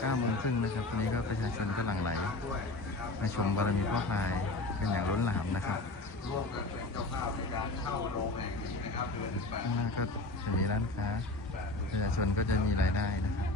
9โมงครึ่งนะครับวันนี้ก็ประชาชนก็หลั่งไหลมาชมบารมีพ่อพายเป็นอย่างล้นหลามนะครับข้างหน้าก็จะมีร้านค้าประชาชนก็จะมีรายได้นะครับ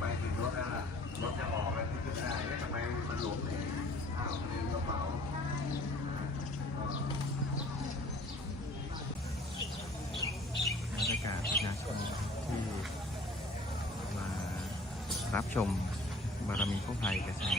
ไปถึงรถแล้วล่ะรถจะออกแล้วขึ้นไม่ได้แล้วทำไมมันหลงเนี่ยอ้าวลืมกระเป๋า บรรยากาศประชาชนที่มา รับชมบารมีพ่อพายกระชัย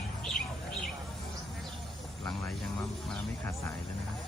หลังไหลยังมามาไม่ขาดสายเลยนะครับ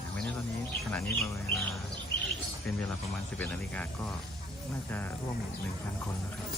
อย่างนี้ตอนนี้ขณะนี้เวลาเป็นเวลาประมาณ 11นาฬิกาก็น่าจะร่วม 1,000 คนนะครับ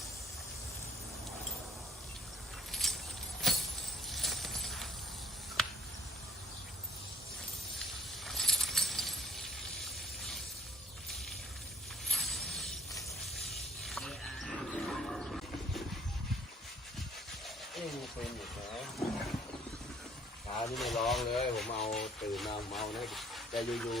นี่ไม่ร้องเลย ผมเอาตื่นมาเมานะแต่อยู่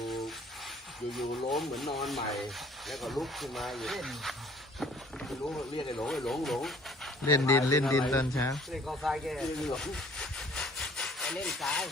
ๆอยู่ๆล้มเหมือนนอนใหม่ แล้วก็ลุกขึ้นมาอยู่ไม่รู้เรียกไอ้หลงไอ้หลงหลงเล่นดินเล่นดินตอนเช้าเรียกกองทรายแกหลงเล่นซ้าย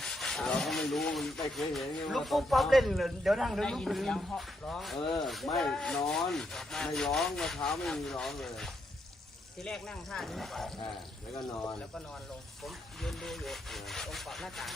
เราก็ไม่รู้มันไม่เคยเห็นไงลุว่ากปุ๊บปั๊บเล่นเดี๋ยวนั่งเดี๋ยวได้ลุกยินเสียงเหาะร้องเออ ไม่นอนไม่ร้องมะพร้าวไม่มีร้องเลยทีแรกนั่งท่านี้อ่าแล้วก็นอน แล้วก็นอนลง ผมยืนดูอยู่ตรง ขอบหน้าต่าง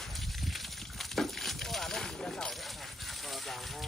เพราะว่าลูกมีกระเสาด้วยครับก็จางห้า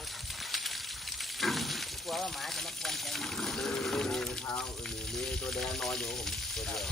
กลัวว่าหมาจะมาควนใจไม่มีเท้ามีมีตัวแดงนอนอยู่ผมตัวเดียว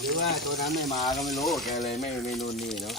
หรือว่าตัวนั้นไม่มาก็ไม่รู้แกเลยไม่ไม่นู่นนี่เนาะ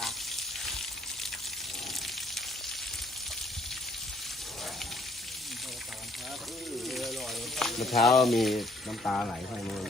มะพร้าวมีน้ำตาไหลไปนู่น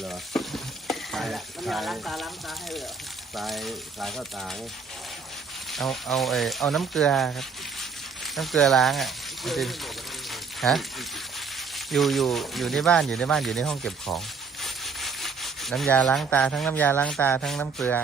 เหรอสายมันมาล้างตาล้างตาให้เลยเหรอสายสายเข้าตาไงเอาเอาเออเอาน้ำเกลือครับ น้ำเกลือล้างอะมันจะฮะอยู่อยู่อยู่ในบ้านอยู่ในบ้านอยู่ในห้องเก็บของ น้ำยาล้างตาทั้งน้ำยาล้างตาทั้งน้ำเกลือ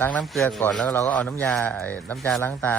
ล้างน้ำเกลือก่อนแล้วเราก็เอาน้ำยาไอ้น้ำยาล้างตา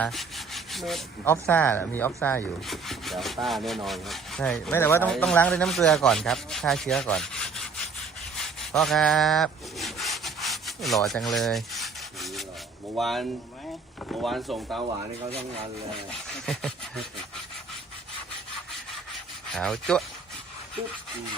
ออฟซ่าน่ะมีออฟซ่าอยู่ เดี๋ยวต้าแน่นอนครับใช่ ไม่แต่ว่าต้องต้องล้างด้วยน้ำเกลือก่อนครับฆ่าเชื้อก่อนพ่อครับหล่อจังเลย นี่เหรอเมื่อวานเมื่อวานส่งตาหวานให้เขาทั้งวันเลยขาวจั๊วะอืม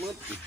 มืดกิน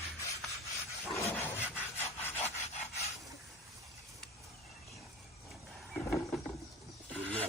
เลื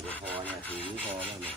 อดไม่พอเนี่ยถึงพอแล้วเนี่ย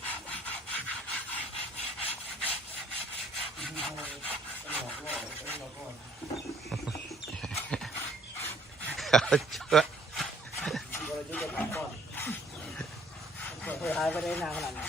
ขาวจั๊วะเราจะจะทำก่อนเคยหายไปได้นานขนาดไหน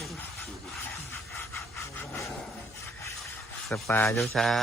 สปาเช้าเช้า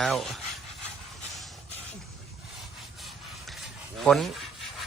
ขน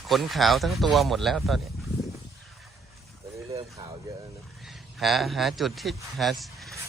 ขนขาวทั้งตัวหมดแล้วตอนนี้ ขาวเยอะนะหาหาจุดที่หา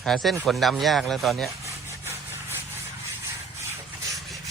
หาเส้นขนดำยากแล้วตอนเนี้ย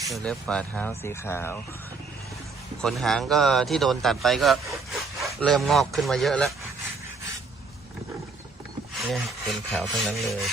ดูเล็บฝ่าเท้าสีขาว ขนหางก็ที่โดนตัดไปก็เริ่มงอกขึ้นมาเยอะแล้ว เนี่ยเป็นขาวทั้งนั้นเลย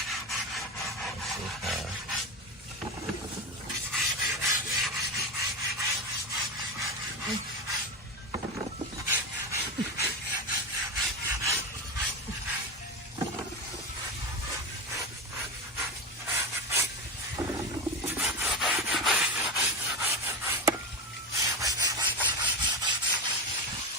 สีขาว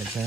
เห็นไหม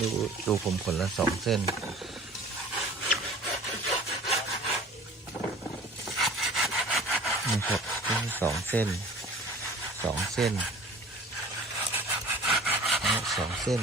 ดูดูผมขนละสองเส้น นี่ครับสองเส้นสองเส้นสองเส้น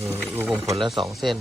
ดูลูกผมขนละสองเส้น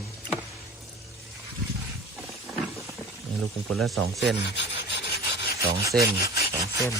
ลูกผมขนละสองเส้นสองเส้นสองเส้น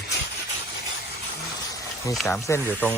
มีสามเส้นอยู่ตรง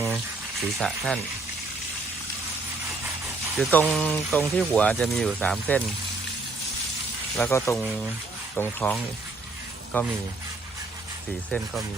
ศีรษะท่านอยู่ตรงตรงที่หัวจะมีอยู่สามเส้น แล้วก็ตรงตรงท้องก็มีสี่เส้นก็มี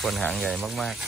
ขนหางใหญ่มากๆ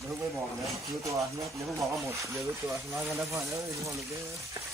เดี๋ยวไปบอกนะรู้ตัวเดี๋ยวไปบอกก็หมดเดี๋ยวรู้ตัวน้อยกันนะพ่อเอ้ยพ่อเลยเด้อก่อนๆ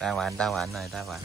ตาหวานตาหวานหน่อยตาหวาน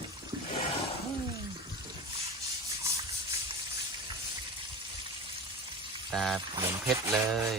ตาเหมือนเพชรเลย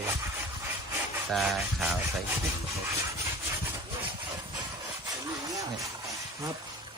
ตาขาวใสกิ๊กเลย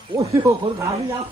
โอ้ยคนขาวพี่ยับ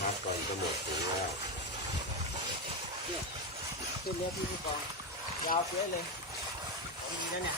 พักก่อนจะหมดถึงแล้ว ขึ้นเรือพี่ผู้กองยาวเสียเลยนี่นะเนี่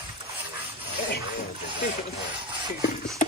ย